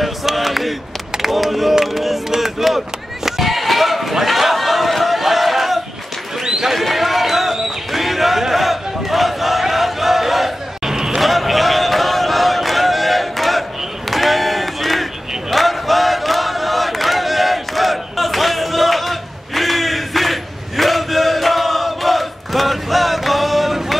Şeyh Said onurumuzdur. Bizi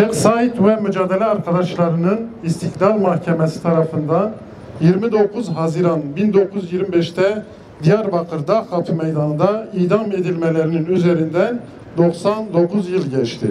Şeyh Said ve mücadele arkadaşlarının İstiklal Mahkemesi tarafından 29 Haziran 1925'te Diyarbakır Dağ Kapı Meydanı'nda idam edilmelerinin üzerinden 99 yıl geçti.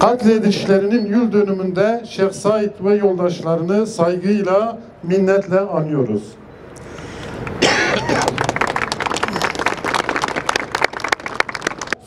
Katledilişlerinin yıl dönümünde Şeyh Said ve yoldaşlarını saygıyla, minnetle anıyoruz.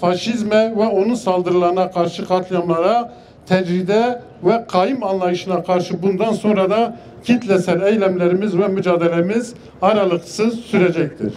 faşizme ve onun saldırılarına karşı katliamlara, tecride ve kayım anlayışına karşı bundan sonra da kitlesel eylemlerimiz ve mücadelemiz aralıksız sürecektir.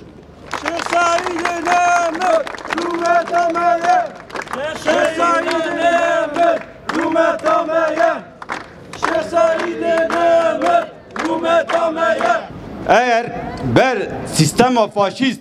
Eğer ber sistema faşist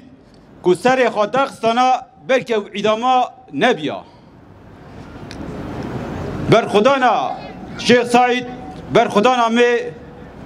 ku serê xwe Dagistana belki idama nebiya. Berxudana Şeyh Said berxudana me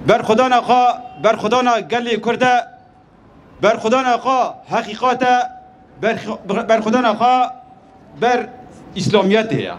berxudana xwe berxudana gelê Kurde berxudana xwe heqîqate berxudana xwe ber İslamiyetê ya.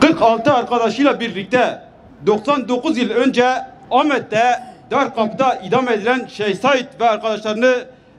46 arkadaşıyla birlikte 99 yıl önce Ahmet'te Darkap'ta idam edilen Şeyh Said ve arkadaşlarını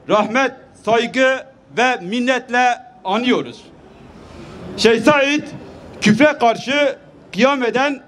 rahmet, saygı ve minnetle anıyoruz. Şeyh Said küfre karşı kıyam eden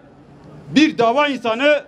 bir dava insanı,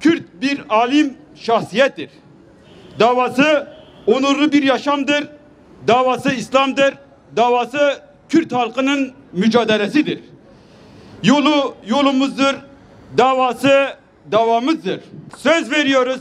Kürt bir alim şahsiyettir. Davası onurlu bir yaşamdır. Davası İslam'dır. Davası Kürt halkının mücadelesidir. Yolu yolumuzdur. Davası davamızdır. Söz veriyoruz.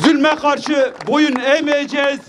Zulme karşı boyun eğmeyeceğiz.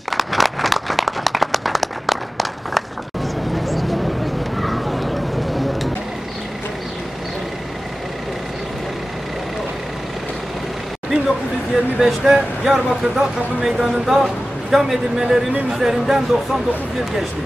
...1925'te Diyarbakır'da Kapı Meydanı'nda idam edilmelerinin üzerinden 99 yıl geçti.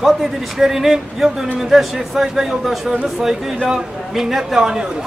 Katledilişlerinin yıl dönümünde Şeyh Said ve yoldaşlarını saygıyla, minnetle anıyoruz.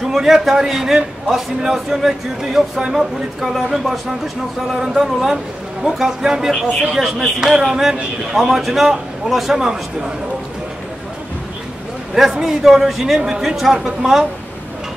Cumhuriyet tarihinin asimilasyon ve Kürdü yok sayma politikalarının başlangıç noktalarından olan bu katliam bir asır geçmesine rağmen amacına ulaşamamıştır. Resmi ideolojinin bütün çarpıtma,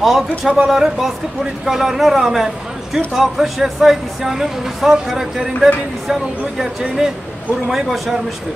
algı çabaları, baskı politikalarına rağmen Kürt halkı Şeyh Said isyanının ulusal karakterinde bir isyan olduğu gerçeğini korumayı başarmıştır.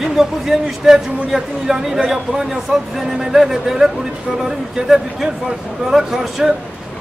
1923'te Cumhuriyet'in ilanıyla yapılan yasal düzenlemelerle devlet politikaları ülkede bütün farklılıklara karşı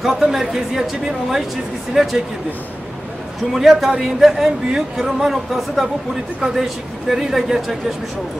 katı merkeziyetçi bir anlayış çizgisine çekildi. Cumhuriyet tarihinde en büyük kırılma noktası da bu politika değişiklikleriyle gerçekleşmiş oldu.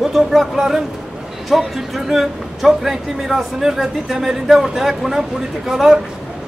Bu toprakların çok kültürlü, çok renkli mirasının reddi temelinde ortaya konan politikalar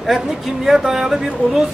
etnik kimliğe dayalı bir ulus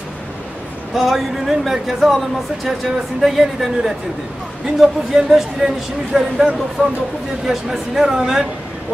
tahayyülünün merkeze alınması çerçevesinde yeniden üretildi. 1925 direnişinin üzerinden 99 yıl geçmesine rağmen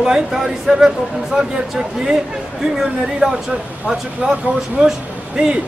olayın tarihsel ve toplumsal gerçekliği tüm yönleriyle açık, açıklığa kavuşmuş değil.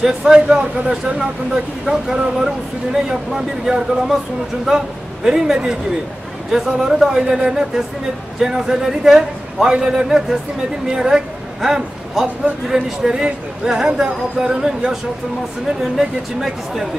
Şeyh Said ve arkadaşların hakkındaki idam kararları usulüne yapılan bir yargılama sonucunda verilmediği gibi cezaları da ailelerine teslim et, cenazeleri de ailelerine teslim edilmeyerek hem haklı direnişleri ve hem de adlarının yaşatılmasının önüne geçilmek istendi.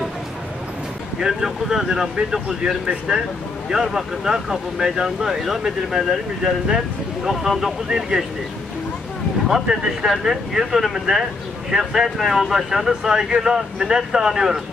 29 Haziran 1925'te Diyarbakır'da kapı meydanında idam edilmelerin üzerinden 99 yıl geçti. Katledilişlerinin yıl dönümünde Şeyh Said ve yoldaşlarını saygıyla minnetle anıyoruz.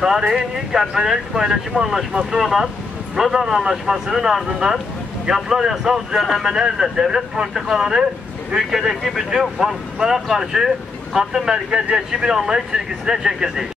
Tarihin ilk emperyalist paylaşım anlaşması olan Lozan Anlaşması'nın ardından yapılan yasal düzenlemelerle devlet politikaları ülkedeki bütün farklılıklara karşı katı merkeziyetçi bir anlayış çizgisine çekildi.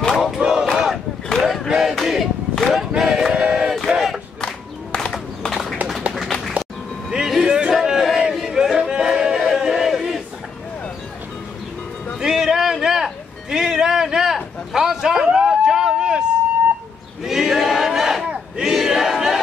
Komplolar sökmedi, sökmeyecek. Biz sökmeyi sökmeyeceğiz. Direne, direne kazanacağız. Direne, direne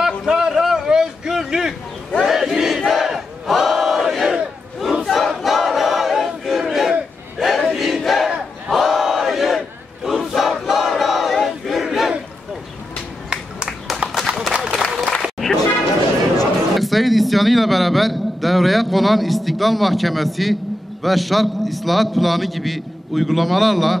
isyanıyla beraber devreye konan İstiklal Mahkemesi ve Şark İslahat Planı gibi uygulamalarla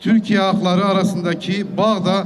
Türkiye halkları arasındaki bağ da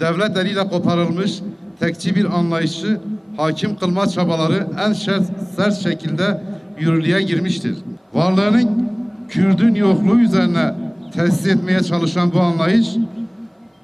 devlet eliyle koparılmış tekçi bir anlayışı hakim kılma çabaları en sert, sert şekilde yürürlüğe girmiştir. Varlığının Kürdün yokluğu üzerine tesis etmeye çalışan bu anlayış,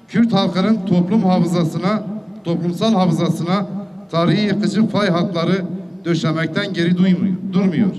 Kürt halkının toplum hafızasına, toplumsal hafızasına tarihi yıkıcı fay hatları döşemekten geri duymuyor, durmuyor.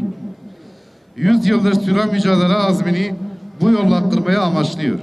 Yüz yıldır süren mücadele azmini bu yolla kırmaya amaçlıyor.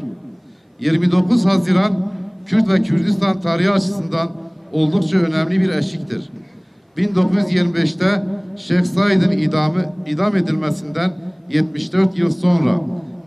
29 Haziran Kürt ve Kürdistan tarihi açısından oldukça önemli bir eşiktir. 1925'te Şeyh Said'in idamı, idam edilmesinden 74 yıl sonra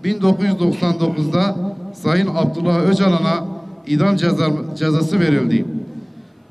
1999'da Sayın Abdullah Öcalan'a idam ceza, cezası verildi.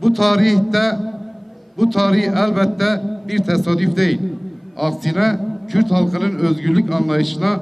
Bu tarihte bu tarih elbette bir tesadüf değil. Aksine Kürt halkının özgürlük anlayışına,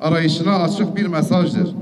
arayışına açık bir mesajdır.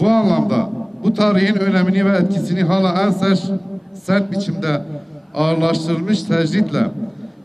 Bu anlamda bu tarihin önemini ve etkisini hala en sert, sert biçimde ağırlaştırılmış tecritle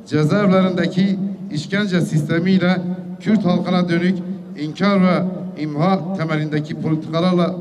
cezaevlerindeki işkence sistemiyle Kürt halkına dönük inkar ve imha temelindeki politikalarla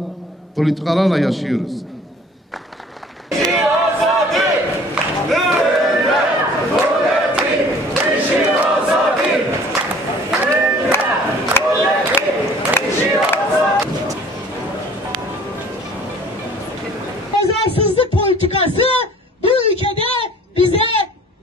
politikalarla yaşıyoruz. Mezarsızlık politikası bu ülkede bize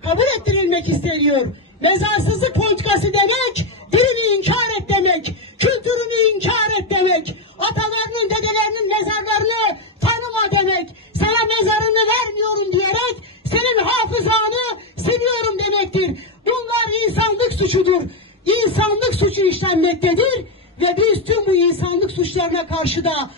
kabul ettirilmek isteniyor. Mezarsızlık politikası demek, dilini inkar et demek, kültürünü inkar et demek, atalarının, dedelerinin mezarlarını tanıma demek, sana mezarını vermiyorum diyerek senin hafızanı siliyorum demektir. Bunlar insanlık suçudur. İnsanlık suçu işlenmektedir ve biz tüm bu insanlık suçlarına karşı da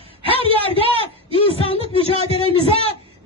her yerde insanlık mücadelemize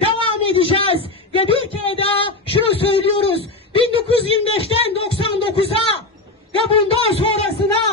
devam edeceğiz. Ve bir kere daha şunu söylüyoruz. 1925'ten 99'a ve bundan sonrasına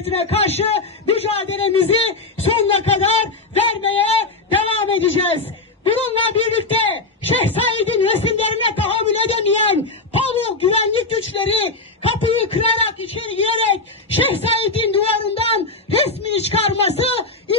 siyasetine karşı mücadelemizi sonuna kadar vermeye devam edeceğiz. Bununla birlikte Şeyh Said'in resimlerine tahammül edemeyen pamuk güvenlik güçleri kapıyı kırarak içeri girerek Şeyh Said'in duvarından resmini çıkarması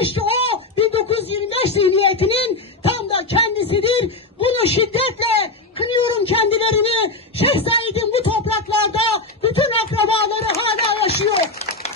işte o 1925 zihniyetinin tam da kendisidir. Bunu şiddetle kınıyorum kendilerini. Şeyh Said'in bu topraklarda bütün akrabaları hala yaşıyor.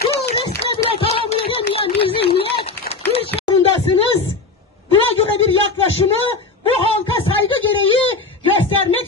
Bu resme bile tahammül edemeyen bir zihniyet. Bir zorundasınız. Buna göre bir yaklaşımı bu halka saygı gereği göstermek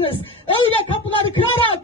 zorundasınız. Öyle kapıları kırarak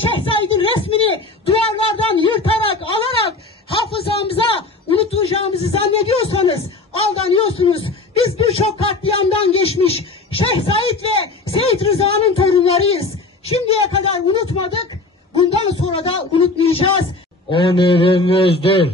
Şeyh Said'in resmini duvarlardan yırtarak alarak hafızamıza unutacağımızı zannediyorsanız aldanıyorsunuz. Biz birçok katliamdan geçmiş Şeyh Said ve Seyit Rıza'nın torunlarıyız. Şimdiye kadar unutmadık. Bundan sonra da unutmayacağız. onurumuzdur.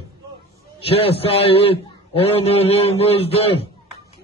Şeyh Said onurumuzdur.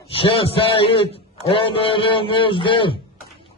Şeyh Said onurumuzdur.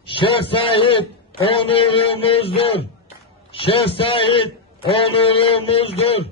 Şeyh Said onurumuzdur. Şeyh Said onurumuzdur.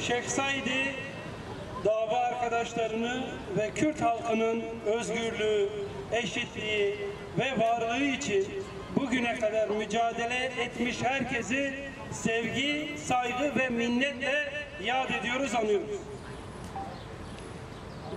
Şeyh Said'i dava arkadaşlarını ve Kürt halkının özgürlüğü, eşitliği ve varlığı için bugüne kadar mücadele etmiş herkesi sevgi, saygı ve minnetle yad ediyoruz, anıyoruz.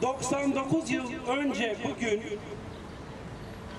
99 yıl önce bugün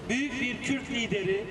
büyük bir Kürt lideri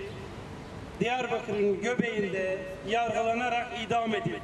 Diyarbakır'ın göbeğinde yargılanarak idam edildi.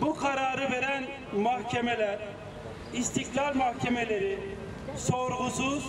Bu kararı veren mahkemeler, istiklal mahkemeleri sorgusuz,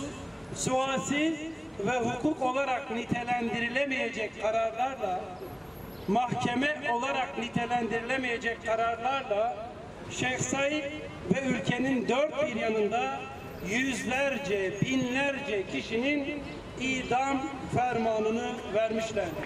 sualsiz ve hukuk olarak nitelendirilemeyecek kararlarla, mahkeme olarak nitelendirilemeyecek kararlarla Şeyh Said ve ülkenin dört bir yanında yüzlerce, binlerce kişinin idam fermanını vermişlerdir.